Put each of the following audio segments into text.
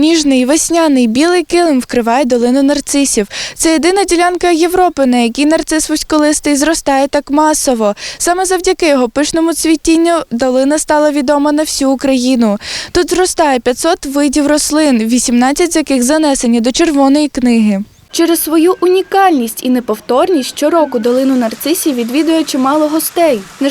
Ніжний весняний білий килим вкриває долину нарцисів. Це єдина ділянка Європи, на якій нарцис вузьколистий зростає так масово. Саме завдяки його пишному цвітінню долина стала відома на всю Україну. Тут зростає 500 видів рослин, 18 з яких занесені до червоної книги. Через свою унікальність і неповторність щороку долину нарцисів відвідує чимало гостей. На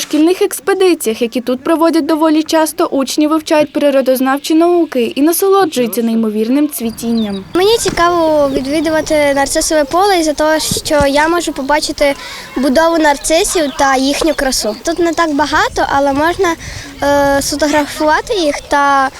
шкільних експедиціях, які тут проводять доволі часто, учні вивчають природознавчі науки і насолоджуються неймовірним цвітінням. Мені цікаво відвідувати нарцисове поле із-за того, що я можу побачити будову нарцисів та їхню красу. Тут не так багато, але можна е, сфотографувати їх та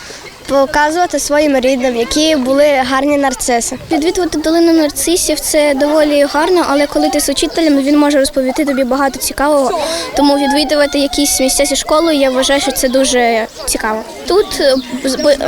показувати своїм рідним, які були гарні нарциси. Відвідувати долину нарцисів це доволі гарно, але коли ти з учителем, він може розповісти тобі багато цікавого. Тому відвідувати якісь місця зі школою, я вважаю, що це дуже цікаво. Тут е,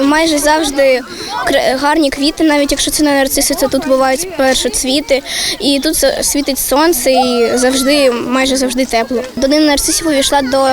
майже завжди гарні квіти, навіть якщо це не нарциси, то тут бувають першоцвіти. І тут світить сонце і завжди, майже завжди тепло. Долина нарцисів увійшла до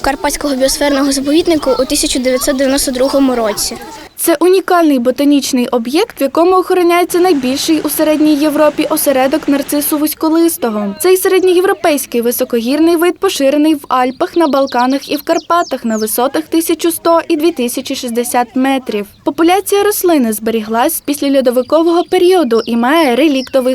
Карпатського біосферного заповіднику у 1992 році. 去 Це унікальний ботанічний об'єкт, в якому охороняється найбільший у середній Європі осередок нарцису вузьколистого. Цей середньоєвропейський високогірний вид поширений в Альпах, на Балканах і в Карпатах на висотах 1100 і 2060 метрів. Популяція рослини зберіглась з післяльодовикового періоду і має реліктовий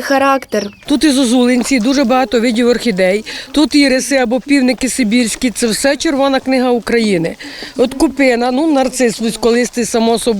характер. Тут і зозулинці, дуже багато видів орхідей. Тут іриси або півники сибірські. Це все червона книга України. От купина, ну нарцис вузьколистий, само собою.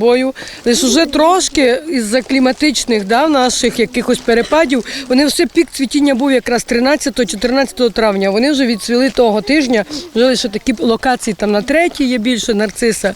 Лише вже трошки із-за кліматичних да, наших якихось перепадів. Вони все пік цвітіння був якраз 13-14 травня. Вони вже відцвіли того тижня. Вже лише такі локації там на третій є більше нарциса.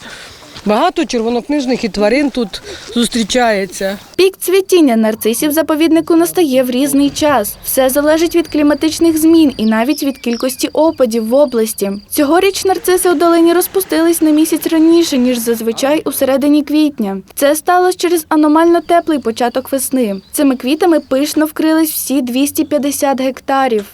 Багато червонокнижних і тварин тут зустрічається. Пік цвітіння нарцисів заповіднику настає в різний час. Все залежить від кліматичних змін і навіть від кількості опадів в області. Цьогоріч нарциси у долині розпустились на місяць раніше, ніж зазвичай у середині квітня. Це сталося через аномально теплий початок весни. Цими квітами пишно вкрились всі 250 гектарів.